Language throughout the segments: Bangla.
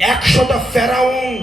একশোটা ফেরাউন,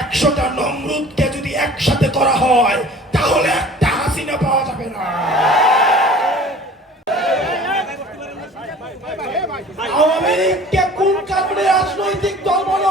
একশোটা নমরুদকে যদি একসাথে করা হয়, তাহলে একটা হাসিনা পাওয়া যাবে না। আওয়ামী লীগকে কোন কারণে রাজনৈতিক দল মনে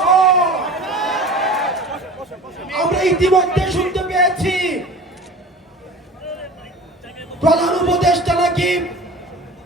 আমরা ইতিমধ্যে শুনতে পেয়েছি, প্রধান উপদেষ্টা নাকি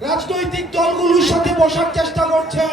রাজনৈতিক দলগুলোর সাথে বসার চেষ্টা করছেন।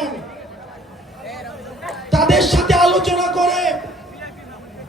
তাদের সাথে আলোচনা করে,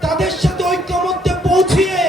তাদের সাথে ঐক্যমত্যে পৌঁছিয়ে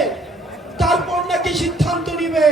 তারপর নাকি সিদ্ধান্ত নিবে।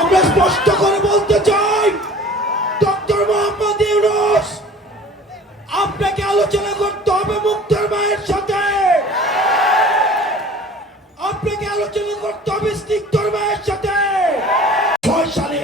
আমরা স্পষ্ট করে বলতে চাই, ডক্টর মোহাম্মদ ইউনুস, আপনাকে আলোচনা করতে হবে মুক্তার মায়ের সাথে। আপনাকে আলোচনা করতে হবে স্নিগ্ধর মায়ের সাথে। ছয় সালে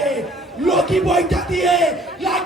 লগি বইটা দিয়ে লাঠি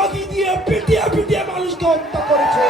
লগি দিয়ে পিটিয়ে পিটিয়ে মানুষকে হত্যা করেছে।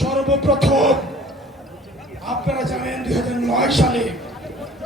সর্বপ্রথম, আপনারা জানেন দুই সালে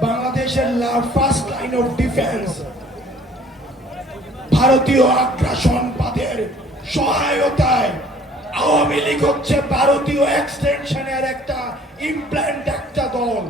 বাংলাদেশের ফার্স্ট লাইন অফ ডিফেন্স ভারতীয় আগ্রাসনবাদের সহায়তায় আওয়ামী লীগ হচ্ছে ভারতীয় এক্সটেনশনের একটা ইমপ্ল্যান্ট একটা দল।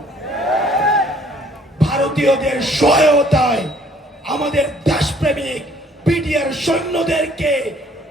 ভারতীয়দের সহায়তায় আমাদের দেশপ্রেমিক বিডিআর সৈন্যদেরকে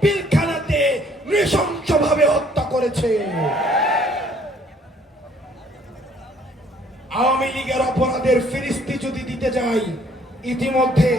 পিলখানাতে নৃশংসভাবে হত্যা করেছে। আওয়ামী লীগের অপরাধের ফিরিস্তি যদি দিতে যাই, ইতিমধ্যে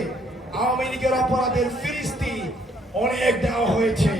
আওয়ামী লীগের অপরাধের ফিরিস্তি অনেক দেওয়া হয়েছে।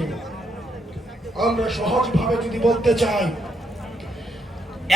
আমরা সহজভাবে যদি বলতে চাই,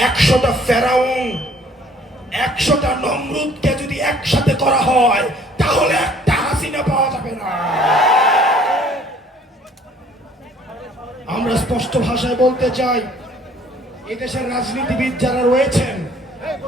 একশোটা ফেরাউন, একশোটা নমরুদকে যদি একসাথে করা হয় তাহলে একটা হাসিনা পাওয়া যাবে না। আমরা স্পষ্ট ভাষায় বলতে চাই, এদেশের রাজনীতিবিদ যারা রয়েছেন,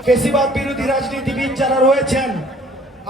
ফেসিবাদ বিরোধী রাজনীতিবিদ যারা রয়েছেন,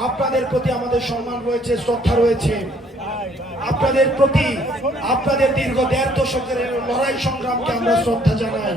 আপনাদের প্রতি আমাদের সম্মান রয়েছে, শ্রদ্ধা রয়েছে। আপনাদের প্রতি আপনাদের দীর্ঘ দেড় দশকের লড়াই সংগ্রামকে আমরা শ্রদ্ধা জানাই।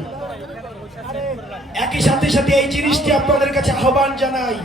একই সাথে সাথে এই জিনিসটি আপনাদের কাছে আহ্বান জানাই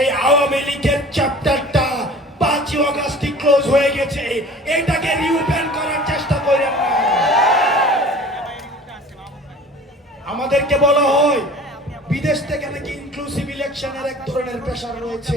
এই আওয়ামী লীগের চ্যাপ্টারটা পাঁচই অগাস্টই ক্লোজ হয়ে গেছে। এটাকে রিওপেন করার চেষ্টা করেন আমাদেরকে বলা হয়, বিদেশ থেকে নাকি ইনক্লুসিভ ইলেকশনের এক ধরনের প্রেশার রয়েছে।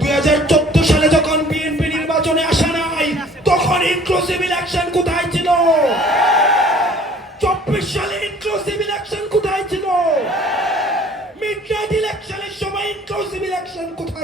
দুই হাজার চোদ্দ সালে যখন বিএনপি নির্বাচনে আসে নাই, তখন ইনক্লুসিভ ইলেকশন কোথায় ছিল?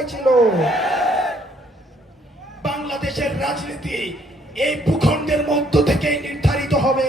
ইলেকশন বাংলাদেশের রাজনীতি এই ভূখণ্ডের মধ্য থেকেই নির্ধারিত হবে।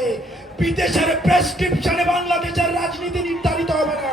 বিদেশের প্রেসক্রিপশনে বাংলাদেশের রাজনীতি নির্ধারিত হবে না।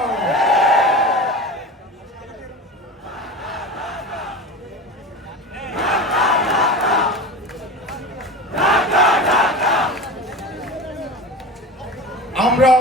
আমরা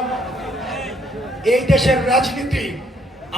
এই দেশের রাজনীতি,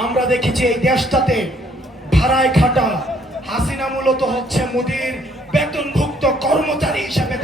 আমরা দেখেছি এই দেশটাতে ভাড়ায় খাটা হাসিনা মূলত হচ্ছে মোদির বেতনভুক্ত কর্মচারী হিসেবে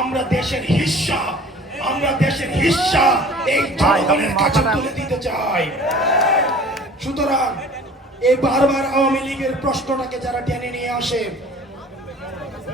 আমরা দেশের হিস্সা, আমরা দেশের হিস্সা এই জনগণের কাছে তুলে দিতে চাই। সুতরাং এই বারবার আওয়ামী লীগের প্রশ্নটাকে যারা টেনে নিয়ে আসে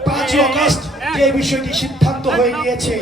পাঁচই অগস্ট যে বিষয়টি সিদ্ধান্ত হয়ে গিয়েছে,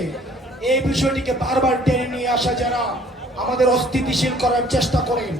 এই বিষয়টিকে বারবার টেনে নিয়ে আসা যারা আমাদের অস্থিতিশীল করার চেষ্টা করেন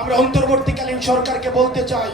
আমরা অন্তর্বর্তীকালীন সরকারকে বলতে চাই,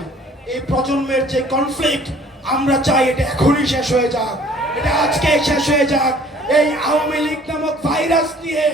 এই প্রজন্মের যে কনফ্লিক্ট আমরা চাই এটা এখনই শেষ হয়ে যাক। এটা আজকে শেষ হয়ে যাক। এই আওয়ামী লীগ নামক ভাইরাস নিয়ে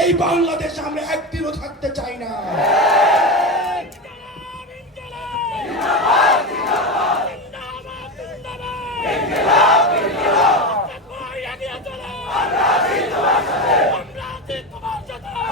এই বাংলাদেশে আমরা একদিনও থাকতে চাই না।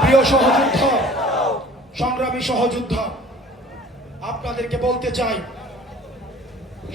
প্রিয় সহযোদ্ধা সংগ্রামী সহযোদ্ধা, আপনাদেরকে বলতে চাই,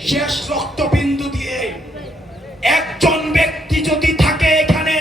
শেষ রক্তবিন্দু দিয়ে একজন ব্যক্তি যদি থাকে এখানে,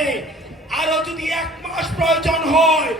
আরও যদি এক মাস প্রয়োজন হয়